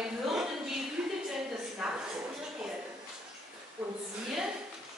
den Hürden, die hüteten des Nachts und Erde. Und siehe,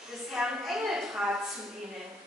des Herrn Engel trat zu ihnen,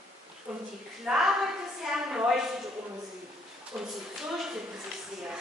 und die Klarheit des Herrn leuchtete um sie, und sie fürchteten sich sehr.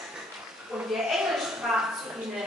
Und der Engel sprach zu ihnen,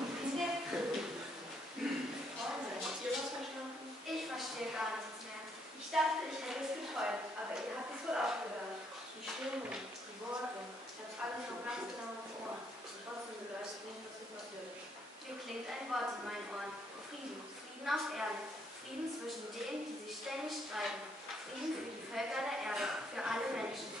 auf Erden, Frieden zwischen denen, die sich ständig streiten, Frieden für die Völker der Erde, für alle Menschen.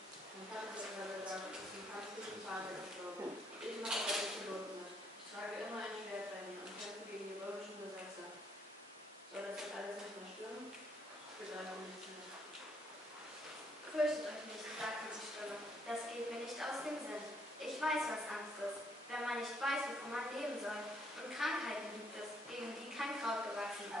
Fürchtet euch nicht, sagte die Stimme. Das geht mir nicht aus dem Sinn. Ich weiß, was Angst ist. Wenn man nicht weiß, wovon man leben soll. Und Krankheiten gibt es, gegen die kein Kraut gewachsen ist.